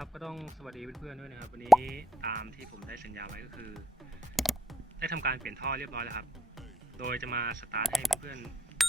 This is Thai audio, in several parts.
ครับก็ต้องสวัสดีเพื่อนๆด้วยนะครับวันนี้ตามที่ผมได้สัญญาไว้ก็คือ ได้ทำการเปลี่ยนท่อเรียบร้อยแล้วครับ โดยจะมาสตาร์ทให้เพื่อน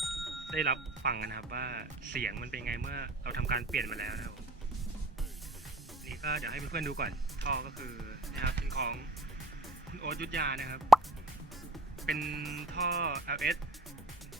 ๆได้รับฟังกันนะครับ ว่าเสียงมันเป็นไงเมื่อเราทำการเปลี่ยนมาแล้วนะครับนี่ก็เดี๋ยวให้เพื่อนๆดูก่อนท่อก็คือนะครับเป็นของคุณโอ๊ตยุทธยานะครับ เป็นท่อ LS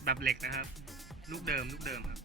แบบเหล็กนะครับ ลูกเดิมลูกเดิมครับ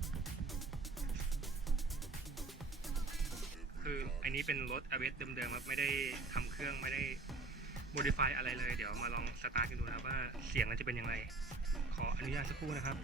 อันนี้เป็นรถ a v เ s เดิมๆครับไม่ได้ทำเครื่องไม่ได้ modify อะไรเลย เดี๋ยวมาลองสตาร์ทกันดูนะครับว่าเสียงมันจะเป็นยังไง ขออนุญาตสักครู่นะครับ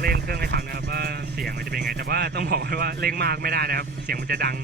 เร่งเครื่องให้ฟังนะครับว่าเสียงมันจะเป็นยังไง แต่ว่าต้องบอกไว้ว่าเร่งมากไม่ได้นะครับ เสียงมันจะดัง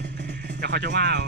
เดี๋ยวเขาจะว่าเอา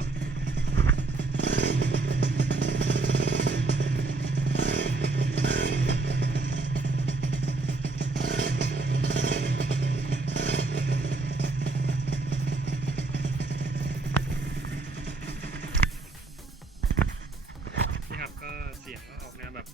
นี่ครับก็เสียงก็ออกแนวแบบ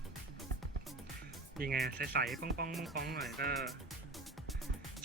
ยังไงใสๆป้องๆป้องๆหน่อยก็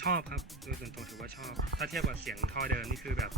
ชอบครับโดยส่วนตัวถือว่าชอบ ถ้าเทียบกับเสียงท่อเดิมนี่คือแบบ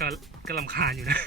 ก็ก็ลำคาญอยู่นะ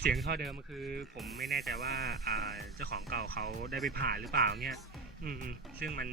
เสียงท่อเดิมก็คือ ผมไม่แน่ใจว่าอ่าเจ้าของเก่าเขาได้ไปผ่าหรือเปล่าเนี่ยอืมอืมซึ่งมัน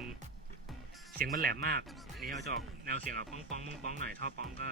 เสียงมันแหลมมากอันนี้เราจะออกแนวเสียงแบบป้องๆป้องๆหน่อยท่อป้องก็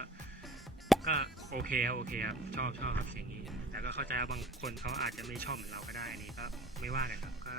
ก็โอเคครับโอเคครับชอบชอบครับเสียงนี้ แต่ก็เข้าใจว่าบางคนเขาอาจจะไม่ชอบเหมือนเราก็ได้อันนี้ก็ไม่ว่ากันครับก็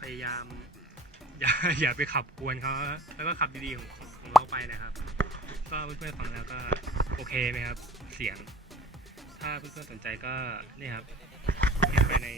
พยายาม อย่าอย่าไปขับกวนเขาแล้วก็ขับดีๆของของเราไปนะครับ ก็เพื่อนๆฟังแล้วก็โอเคไหมครับ เสียง ถ้าเพื่อนๆสนใจก็นี่ครับเขียนไปใน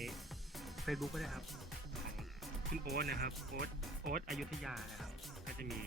Facebook ก็ได้ครับของคุณโอ๊ตนะครับโอ๊ตโอ๊ตอยุธยานะครับก็จะมี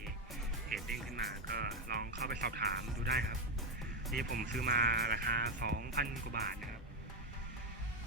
เพจเด้งขึ้นมา ก็ลองเข้าไปสอบถามดูได้ครับ นี่ผมซื้อมาราคา 2,000 กว่าบาทนะครับ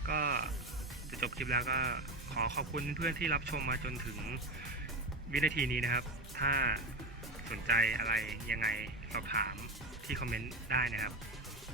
ก็จะจบคลิปแล้วก็ขอขอบคุณเพื่อนๆที่รับชมมาจนถึง วินาทีนี้นะครับ ถ้าสนใจอะไรยังไงสอบถามที่คอมเมนต์ได้นะครับ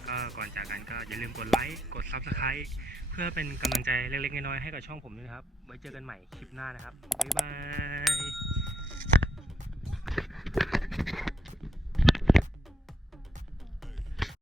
ก็ก่อนจากกันก็อย่าลืมกดไลค์กด Subscribe เพื่อเป็นกำลังใจเล็กๆน้อยๆให้กับช่องผมด้วยนะครับ ไว้เจอกันใหม่คลิปหน้านะครับ บ๊ายบาย